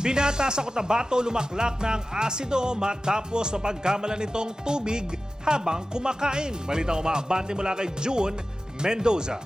Binata sa Cotabato lumaklak ng asido matapos mapagkamalan nitong tubig habang kumakain. Balitang umaabante mula kay June Mendoza.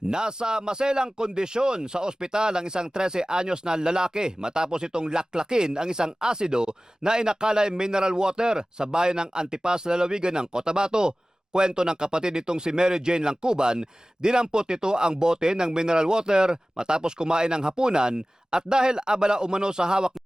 Nasa maselang kondisyon sa ospital ang isang 13 anyos na lalaki matapos itong laklakin ang isang asido na inakalay mineral water sa bayan ng Antipas, lalawigan ng Cotabato. Kwento ng kapatid nitong si Mary Jane Langkuban, dinampot nito ang bote ng mineral water matapos kumain ng hapunan at dahil abala umano sa hawak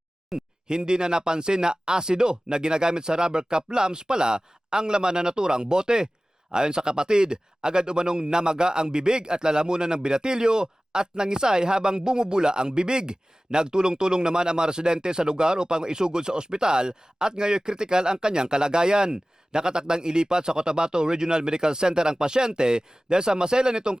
hindi na napansin na asido na ginagamit sa rubber cup lamps pala ang laman na naturang bote. Ayon sa kapatid, agad umanong namaga ang bibig at lalamunan ng binatilyo at nangisay habang bumubula ang bibig. Nagtulong-tulong naman ang mga residente sa lugar upang isugod sa ospital at ngayon kritikal ang kanyang kalagayan. Nakatakdang ilipat sa Cotabato Regional Medical Center ang pasyente dahil sa masela nitong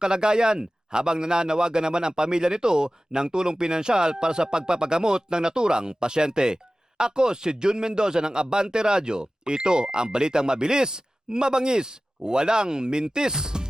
kalagayan habang nananawagan naman ang pamilya nito ng tulong pinansyal para sa pagpapagamot ng naturang pasyente. Ako si Jun Mendoza ng Abante Radio. Ito ang balitang mabilis, mabangis, walang mintis.